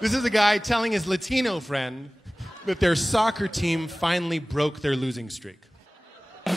This is a guy telling his Latino friend that their soccer team finally broke their losing streak. We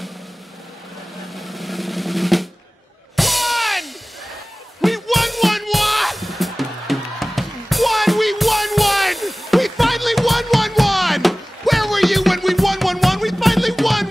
won, we won! We finally won! Where were you when we won. We finally won!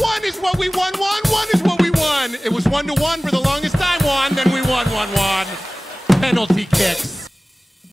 One is what we won, one is what we won. It was one to one for the longest time, one, then we won, one one. Penalty kicks.